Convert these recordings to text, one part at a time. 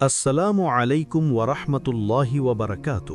আসসালামু আলাইকুম ওয়ারাহমাতুল্লাহি ওয়াবারাকাত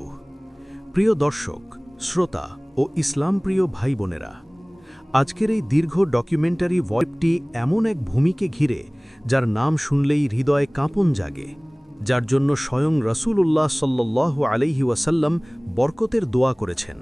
প্রিয় দর্শক, শ্রোতা ও ইসলাম প্রিয় ভাই বোনেরা আজকের এই দীর্ঘ ডকুমেন্টারি ভয়েবটি এমন এক ভূমিকে ঘিরে, যার নাম শুনলেই হৃদয়ে কাঁপন জাগে, যার জন্য স্বয়ং রসুল্লাহ সাল্লাহ আলাইহি ওয়াসাল্লাম বরকতের দোয়া করেছেন,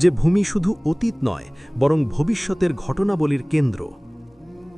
যে ভূমি শুধু অতীত নয়, বরং ভবিষ্যতের ঘটনাবলীর কেন্দ্র।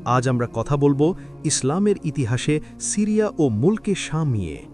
আজ আমরা কথা বলব ইসলামের ইতিহাসে সিরিয়া ও মুলকে শাম নিয়ে।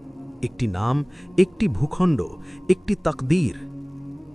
একটি নাম, একটি ভূখণ্ড, একটি তাকদীর।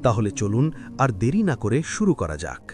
তাহলে চলুন আর দেরি না করে শুরু করা যাক।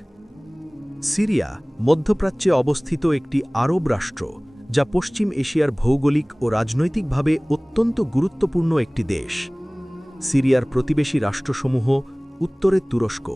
সিরিয়া মধ্যপ্রাচ্যে অবস্থিত একটি আরব রাষ্ট্র, যা পশ্চিম এশিয়ার ভৌগোলিক ও রাজনৈতিকভাবে অত্যন্ত গুরুত্বপূর্ণ একটি দেশ। সিরিয়ার প্রতিবেশী রাষ্ট্রসমূহ উত্তরে তুরস্ক,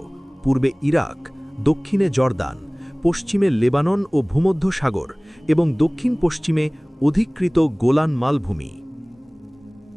পূর্বে ইরাক, দক্ষিণে জর্দান পশ্চিমে লেবানন ও ভূমধ্য সাগর এবং দক্ষিণ পশ্চিমে অধিকৃত গোলান মালভূমি।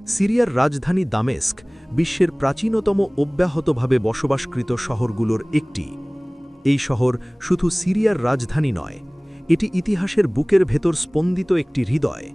সিরিয়ার রাজধানী দামেস্ক বিশ্বের প্রাচীনতম অব্যাহতভাবে বসবাসকৃত শহরগুলোর একটি। এই শহর শুধু সিরিয়ার রাজধানী নয়, এটি ইতিহাসের বুকের ভেতর স্পন্দিত একটি হৃদয়।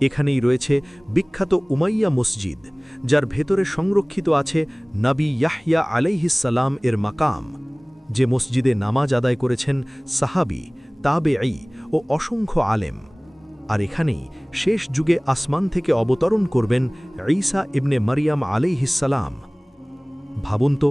এখানেই রয়েছে বিখ্যাত উমাইয়া মসজিদ, যার ভেতরে সংরক্ষিত আছে নাবি ইয়াহিয়া আলাইহিসাল্লাম এর মাকাম। যে মসজিদে নামাজ আদায় করেছেন সাহাবি তাবে ও অসংখ্য আলেম। আর এখানেই শেষ যুগে আসমান থেকে অবতরণ করবেন ঈসা ইবনে মারিয়াম আলাইহিসালাম ভাবুন তো,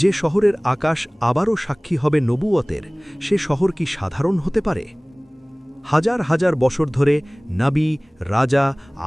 যে শহরের আকাশ আবারও সাক্ষী হবে নবুয়তের সে শহর কি সাধারণ হতে পারে? হাজার হাজার বছর ধরে নাবি, রাজা,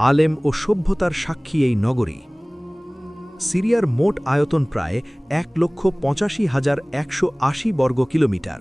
আলেম ও সভ্যতার সাক্ষী এই নগরী। সিরিয়ার মোট আয়তন প্রায় এক লক্ষ পঁচাশি হাজার একশো আশি বর্গ কিলোমিটার।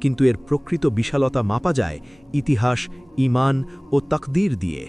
কিন্তু এর প্রকৃত বিশালতা মাপা যায় ইতিহাস ইমান ও তাকদীর দিয়ে।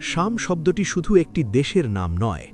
শাম শব্দটি শুধু একটি দেশের নাম নয়।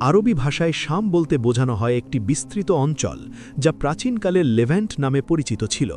আরবি ভাষায় শাম বলতে বোঝানো হয় একটি বিস্তৃত অঞ্চল যা প্রাচীনকালের লেভেন্ট নামে পরিচিত ছিল।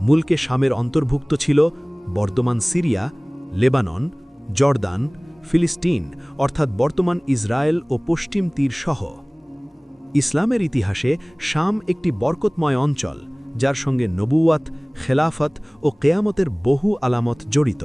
মুলকে শামের অন্তর্ভুক্ত ছিল বর্তমান সিরিয়া, লেবানন, জর্দান, ফিলিস্তিন অর্থাৎ বর্তমান ইসরায়েল ও পশ্চিম তীর সহ। ইসলামের ইতিহাসে শাম একটি বরকতময় অঞ্চল, যার সঙ্গে নবুয়াত খেলাফত ও কেয়ামতের বহু আলামত জড়িত।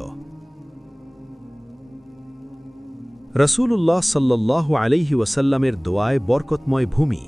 রসুল্লাহ সাল্লাহ আলাইহি ওয়াসাল্লামের দোয়ায় বরকতময় ভূমি।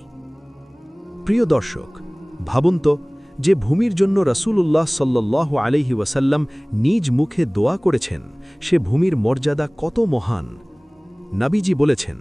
প্রিয় দর্শক, ভাবুন তো, যে ভূমির জন্য রসুল্লাহ সাল্লাহ আলহি ওয়াসাল্লাম নিজ মুখে দোয়া করেছেন, সে ভূমির মর্যাদা কত মহান। নাবিজি বলেছেন,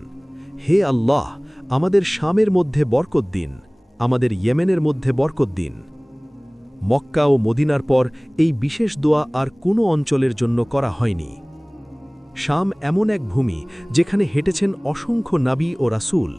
হে আল্লাহ, আমাদের শামের মধ্যে বরকত দিন, আমাদের ইয়েমেনের মধ্যে বরকত দিন। মক্কা ও মদিনার পর এই বিশেষ দোয়া আর কোনো অঞ্চলের জন্য করা হয়নি। শাম এমন এক ভূমি যেখানে হেঁটেছেন অসংখ্য নাবি ও রাসুল,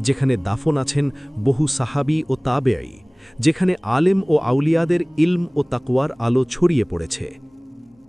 যেখানে দাফন আছেন বহু সাহাবি ও তাবেয়াই যেখানে আলেম ও আউলিয়াদের ইলম ও তাকওয়ার আলো ছড়িয়ে পড়েছে।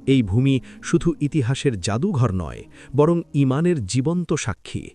এই ভূমি শুধু ইতিহাসের জাদুঘর নয়, বরং ইমানের জীবন্ত সাক্ষী।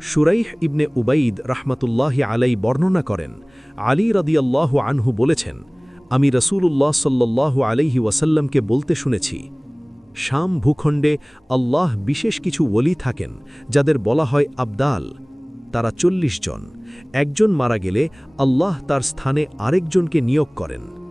সুরাইহ ইবনে উবাইদ রাহমাতুল্লাহ আলাই বর্ণনা করেন, আলী রদিয়াল্লাহ আনহু বলেছেন, আমি রসুল্লাহ সাল্লাহ আলাইহি ওয়াসাল্লামকে বলতে শুনেছি, শাম ভূখণ্ডে আল্লাহ বিশেষ কিছু ওলি থাকেন, যাদের বলা হয় আবদাল। তারা চল্লিশ জন, একজন মারা গেলে আল্লাহ তার স্থানে আরেকজনকে নিয়োগ করেন।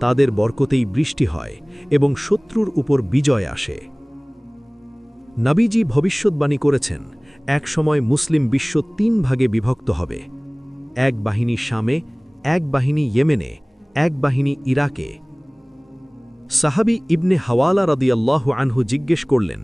তাদের বরকতেই বৃষ্টি হয় এবং শত্রুর উপর বিজয় আসে। নাবিজি ভবিষ্যৎবাণী করেছেন, এক সময় মুসলিম বিশ্ব তিন ভাগে বিভক্ত হবে। এক বাহিনী শামে, এক বাহিনী ইয়েমেনে, এক বাহিনী ইরাকে। সাহাবি ইবনে হাওয়ালা রদিয়াল্লাহ আনহু জিজ্ঞেস করলেন,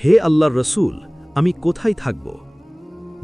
হে আল্লাহর রসুল, আমি কোথায় থাকব?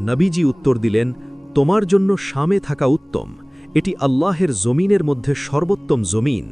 নবীজি উত্তর দিলেন, তোমার জন্য শামে থাকা উত্তম। এটি আল্লাহের জমিনের মধ্যে সর্বোত্তম জমিন।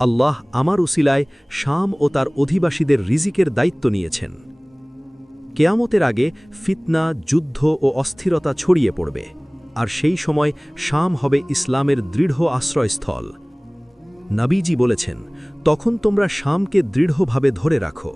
আল্লাহ আমার উসিলায় শাম ও তার অধিবাসীদের রিজিকের দায়িত্ব নিয়েছেন। কেয়ামতের আগে ফিতনা, যুদ্ধ ও অস্থিরতা ছড়িয়ে পড়বে, আর সেই সময় শাম হবে ইসলামের দৃঢ় আশ্রয়স্থল। নাবিজি বলেছেন, তখন তোমরা শামকে দৃঢ়ভাবে ধরে রাখো।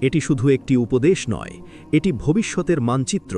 এটি শুধু একটি উপদেশ নয়, এটি ভবিষ্যতের মানচিত্র।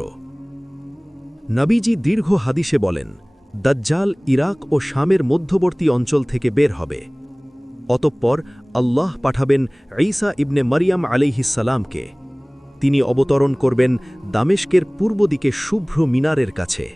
নবীজি দীর্ঘ হাদিসে বলেন দাজ্জাল ইরাক ও শামের মধ্যবর্তী অঞ্চল থেকে বের হবে। অতঃপর আল্লাহ পাঠাবেন ঈসা ইবনে মারিয়াম আলিহিসালামকে তিনি অবতরণ করবেন দামেশকের পূর্ব দিকে শুভ্র মিনারের কাছে।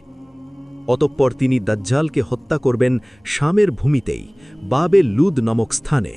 অতঃপর তিনি দাজ্জালকে হত্যা করবেন শামের ভূমিতেই, বাবে লুদ নামক স্থানে।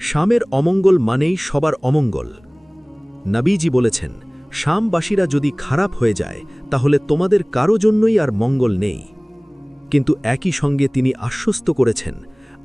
শামের অমঙ্গল মানেই সবার অমঙ্গল। নাবিজি বলেছেন শামবাসীরা যদি খারাপ হয়ে যায়, তাহলে তোমাদের কারও জন্যই আর মঙ্গল নেই। কিন্তু একই সঙ্গে তিনি আশ্বস্ত করেছেন,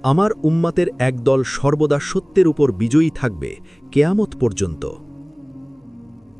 আমার উম্মাতের একদল সর্বদা সত্যের উপর বিজয়ী থাকবে কেয়ামত পর্যন্ত।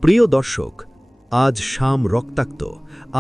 প্রিয় দর্শক, আজ শাম রক্তাক্ত,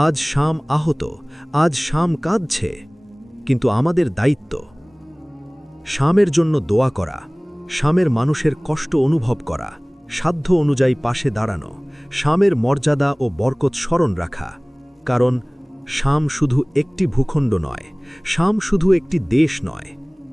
আজ শাম আহত, আজ শাম কাঁদছে, কিন্তু আমাদের দায়িত্ব। শামের জন্য দোয়া করা, শামের মানুষের কষ্ট অনুভব করা, সাধ্য অনুযায়ী পাশে দাঁড়ানো। শামের মর্যাদা ও বরকত স্মরণ রাখা, কারণ শাম শুধু একটি ভূখণ্ড নয়, শাম শুধু একটি দেশ নয়,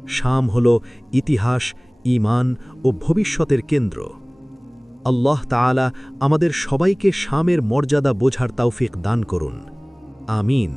শাম হল ইতিহাস ইমান ও ভবিষ্যতের কেন্দ্র। আল্লাহ তালা আমাদের সবাইকে শামের মর্যাদা বোঝার তাওফিক দান করুন। আমিন।